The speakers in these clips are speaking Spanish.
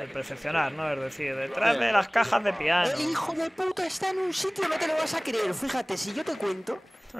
El perfeccionar, ¿no? Es decir, detrás de las cajas de piano. El hijo de puta está en un sitio, no te lo vas a creer. Fíjate, si yo te cuento.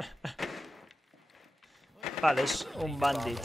Vale, es un bandit.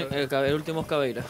El, el último es Cabeira.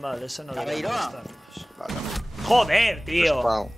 Vale, ese no estarnos. Vale. ¡Joder, tío!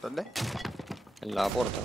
¿Dónde? En la puerta.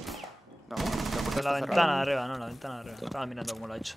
No, la puerta En la ventana cerrada. de arriba, no, en la ventana de arriba. Estaba mirando cómo lo ha hecho.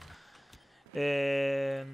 Eh...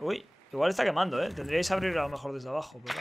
Uy, igual está quemando, ¿eh? Tendríais que abrir a lo mejor desde abajo, pero...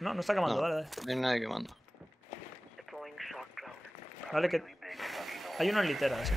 No, no está quemando, No. vale, dale. No hay nadie que manda. Vale, que... Hay uno en litera, sí.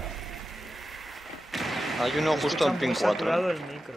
Hay uno justo en pin muy 4. saturado el micro.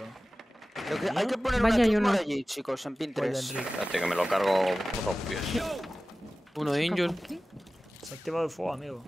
Lo que- hay que poner Vaya, una hay uno. allí, chicos, en de Enrique. Espérate que me lo cargo por los pies. Uno injured. Se ha activado el fuego, amigo.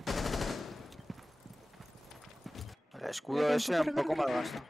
El escudo ese un poco mal gasta.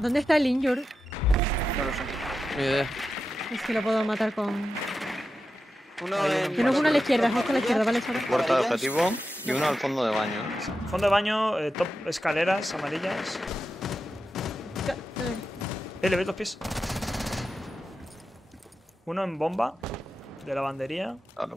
¿Dónde está el injure? No lo sé. Ni idea. Es que lo puedo matar con... Uno en... Tengo uno a la izquierda, justo a la izquierda, vale, solo. Puerta de objetivo y uno al fondo de baño. Fondo de baño, eh, top escaleras amarillas. Eh, le veis los pies. Uno en bomba. De lavandería. Claro.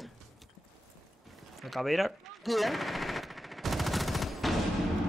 De ¿eh?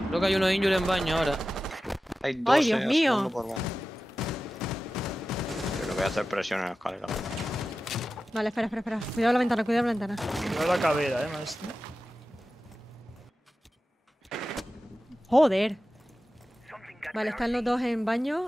Creo que hay uno injured en baño ahora. Hay dos. Ay, Dios eh, mío. por. Yo voy a hacer presión en la escalera. Vale, espera, espera, espera. Cuidado la ventana, cuidado la ventana. No la caveira, eh, maestro. Joder. Vale, están los dos en baño.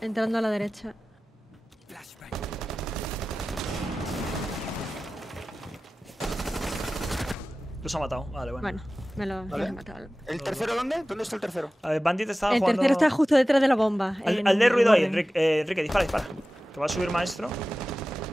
Entrando a la derecha. Los ha matado. Vale, bueno. Bueno, me lo Vale. he matado. ¿El tercero dónde? ¿Dónde está el tercero? A ver, Bandit estaba El jugando... tercero está justo detrás de la bomba. Al, de ruido ahí. Enrique, eh, Enrique, dispara, dispara. Que va a subir maestro.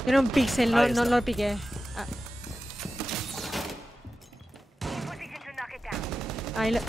Tiene un pixel, no, no lo piqué. Ah. Ahí lo...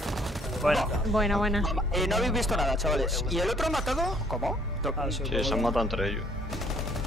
Bueno. Buena, buena. Eh, no habéis visto nada, chavales. ¿Y el otro ha matado? ¿Cómo? Ah, sí, Sí, se han matado entre ellos.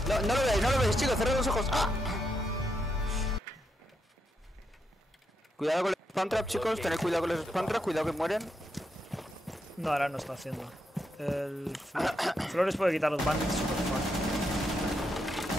No, no lo veis, no lo veis, chicos, cerrad los ojos. ¡Ah! Cuidado con los spam trap, chicos, tened cuidado con los spam trap, cuidado que mueren. No, ahora no está haciendo. El Fl- Flores puede quitar los bandits.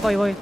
Voy, voy.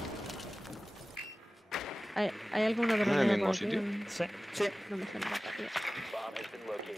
¿Hay, hay alguno de ¿En el mismo sitio? Sí. Sí, No me sale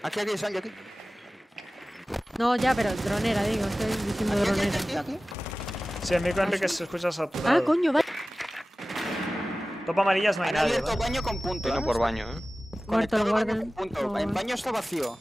aquí, aquí, Sanji, aquí. No, ya, pero dronera, digo. Estoy diciendo Aquí, dronera. aquí, aquí. Sí, el micro Enrique se escucha saturado. Ah, coño, vale. Top amarillas no hay Han nadie. abierto ¿vale? baño con punto. Uno ¿eh? por baño, ¿eh? Muerto el punto. Oh. En baño está vacío.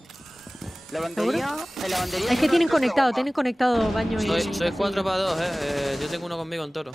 Lavandería, en lavandería. Es que tienen conectado, tienen conectado baño y... Soy, soy 4 para 2, eh. Eh, Yo tengo uno conmigo en toro.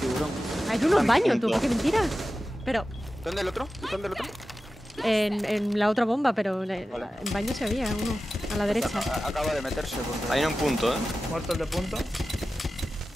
Tiburón. Hay uno en baño, tú, punto. qué mentira. Pero ¿Dónde el otro? ¿Dónde el otro? en, en la otra bomba, pero la- Vale. en baño se había uno, a la derecha. Acaba de meterse. porque- Hay un punto, ¿eh? Muerto el de punto.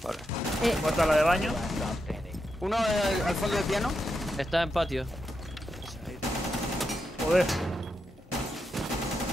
Vale. Eh, Muerta la de baño. Uno eh, al fondo del piano. Está en patio. Joder.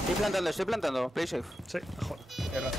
Estoy plantando, estoy plantando. Play safe. Sí, mejor. Guerra.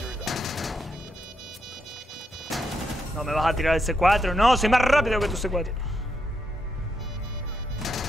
No me vas a tirar el C4. No, soy más rápido que tu C4.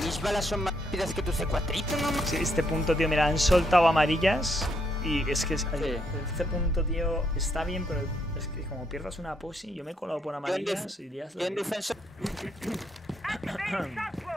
Mis balas son más rápidas que tu C4, no Sí, este punto, tío, mira, han soltado amarillas. Y es que es- Sí. este punto, tío, está bien, pero es que como pierdas una posi, yo me he colado por amarillas y lias yo en defensa.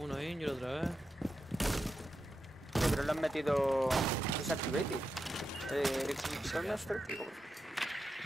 Uno injured otra vez. Sí, pero le han metido. Desactivated. Eh, Grandmaster.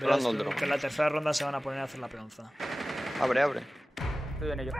Verás tú drone. que en la tercera ronda se van a poner a hacer la peonza. Abre, abre. Estoy en ello.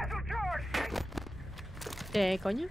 eh, coño.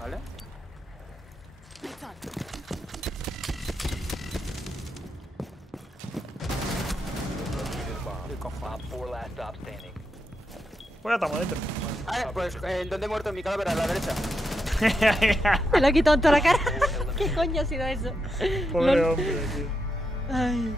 Vale. Pues ya estamos dentro. Ah, pues, eh, ¿dónde he muerto mi cadáver? A la derecha. Me lo he quitado en toda la cara. ¿Qué coño ha sido eso? Pobre Lol. hombre, tío. Ay.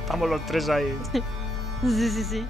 Estamos los tres ahí. Sí, sí, sí.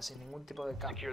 Sin ningún tipo de cambio.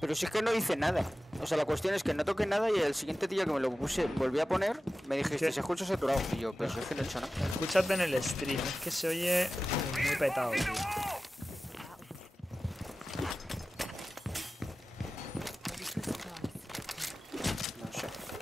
Pero si es que no hice nada. O sea, la cuestión es que no toqué nada y el siguiente día que me lo puse, volví a poner, me dijiste, se escucha saturado. Y yo, pero si es que no he hecho nada. Escúchate en el stream, es que se oye muy petado, tío.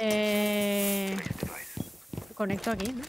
Eh... Conecto aquí, ¿no?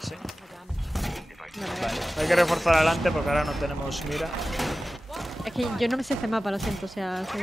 Sí. Vale. Hay que reforzar adelante porque ahora no tenemos mira. Es que yo no me sé este mapa, lo siento, o sea, soy...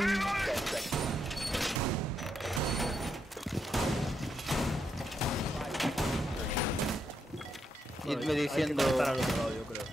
Idme Hay que diciendo... conectar al otro lado, yo creo.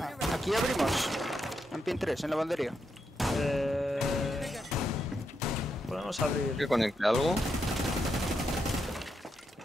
Ah, Aquí abrimos. En pin 3, en la bandería. Eh... Podemos ¿Que abrir. conecte algo?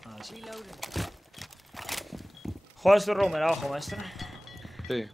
Ah, sí. Juegas tu roamer abajo, maestra. Sí.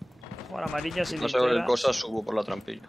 Jugar amarillas y No sé linternas. cosas, subo por la trampilla.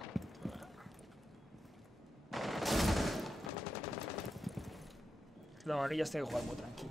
Las amarillas tiene que jugar muy tranquilo.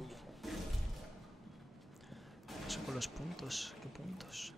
Eso con los puntos. ¿Qué puntos?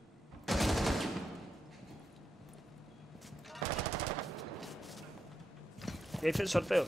¿Ya hice el sorteo?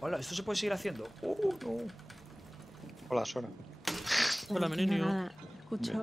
Hola, ¿esto se puede seguir haciendo? Uh, no. Hola, Sora. Hola, menino. nada. Escucho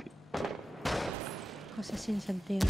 cosas sin sentido.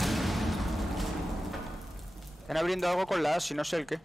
Están abriendo algo con la A, si no sé el qué.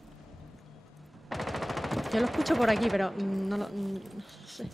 Yo lo escucho por aquí, pero no lo... no sé.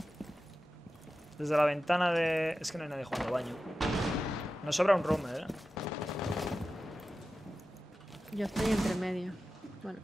Desde la ventana de... Es que no hay nadie jugando baño. Nos sobra un roamer, ¿eh? Yo estoy entre medio. Bueno,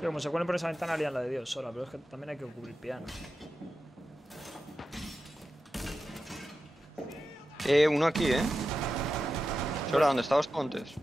Tío, como se cuelen por esa ventana, harían la de Dios sola, pero es que también hay que cubrir piano. Eh, uno aquí, ¿eh? Sora, ¿dónde estabas tú antes?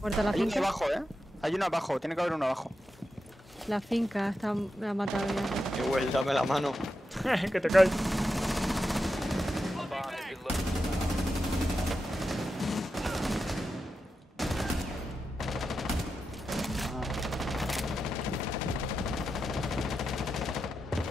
muerta la Hay uno finca. abajo, ¿eh? Hay uno abajo, tiene que haber uno abajo. La finca está, me ha matado ya. Igual, dame la mano. que te caes.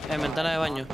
En ventana de baño.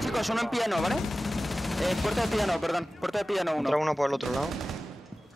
Chicos, uno en piano, ¿vale? Eh, puerta de piano, perdón. Puerta de piano uno. Entra uno por el otro lado.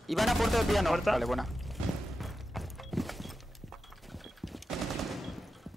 Y van a puerta de piano. Puerta. Vale, buena.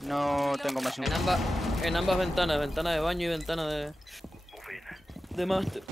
No tengo más En ambas, en ambas ventanas, ventana de baño y ventana de. De máster.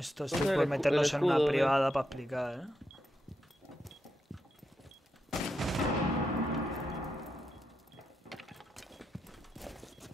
Esto ¿Dónde estoy por el en una eh? privada para explicar, ¿eh?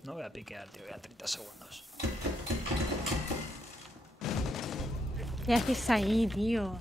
No voy a piquear, tío, voy a 30 segundos. ¿Qué haces ahí, tío?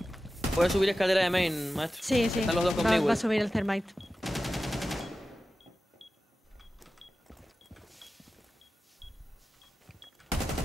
Puedes subir escalera de main, maestro. Sí, sí. Están los dos va, conmigo. va a eh. subir el thermite.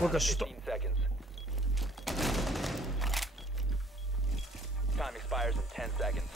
Uy, qué susto. Expires in 10 seconds.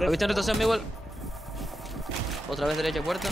¿Lo viste en rotación, Miguel? Otra vez derecha puerta.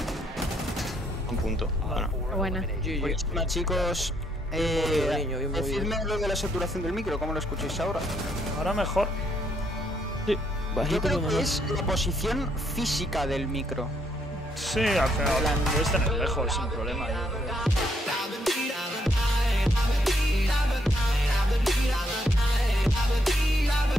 Un punto. Bueno. Qué buena. GG. Buenísima, chicos. Eh, decidme lo de la saturación del micro, ¿cómo lo escucháis ahora? Ahora mejor. Sí. Yo Bajito creo como que es la posición física del micro. Sí, al final puedes tener lejos sin problema. yo creo.